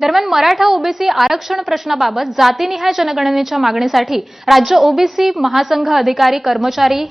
दरम्यान मराठा ओबीसी आरक्षण प्रश्नाबाबत जातीनिहाय जनगणनेच्या मागणीसाठी राज्य ओबीसी महासंघ अधिकारी कर्मचारी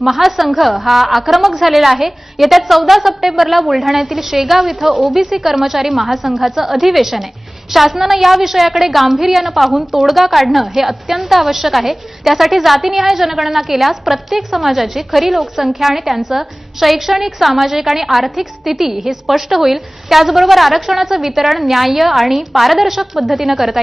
महासंघ हा आक्रमक झालेला आहे. येत्या चौदा सप्टेंबरला बुलढाण्यातील शेगाव इथं ओबीसी कर्मचारी महासंघाचं अधिवेशन आहे. शासनानं या विषयाकडे गांभीर्यानं पाहून तोडगा काढणं हे अत्यंत आवश्यक आहे. त्यासाठी जातीनिहाय जनगणना केल्यास प्रत्येक समाजाची खरी लोकसंख्या आणि त्यांचं शैक्षणिक सामाजिक आणि आर्थिक स्थिती हे स्पष्ट होईल. त्याचबरोबर आरक्षणाचं वितरण न्याय्य आणि पारदर्शक पद्धतीनं करता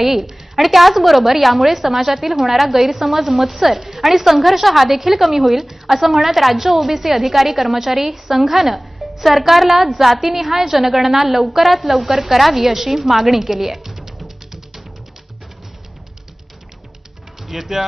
येईल. आणि त्याचबरोबर यामुळे समाजातील होणारा गैरसमज मत्सर आणि संघर्ष हा देखील कमी होईल असं म्हणत राज्य ओबीसी अधिकारी कर्मचारी संघानं सरकारला जातीनिहाय जनगणना लवकरात लवकर करावी अशी मागणी केली आहे. येत्या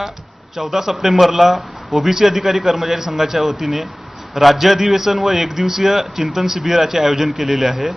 चौदा सप्टेंबरला ओबीसी अधिकारी कर्मचारी संघाच्या वतीने राज्य अधिवेशन व एकदिवसीय चिंतन शिबिराचे आयोजन केलेले आहे.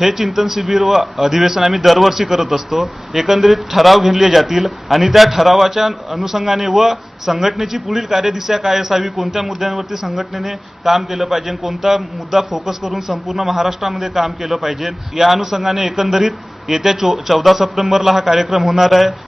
हे चिंतन शिबिर व अधिवेशन आम्ही दरवर्षी करत असतो. एकंदरीत ठराव घेतले जातील आणि त्या ठरावाच्या अनुषंगाने व संघटनेची पुढील कार्यदिशा काय असावी कोणत्या मुद्द्यांवरती संघटनेने काम केलं पाहिजे कोणता मुद्दा फोकस करून संपूर्ण महाराष्ट्रामध्ये काम केलं पाहिजे या अनुषंगाने एकंदरीत येत्या चो चौदा सप्टेंबरला हा कार्यक्रम होणार आहे.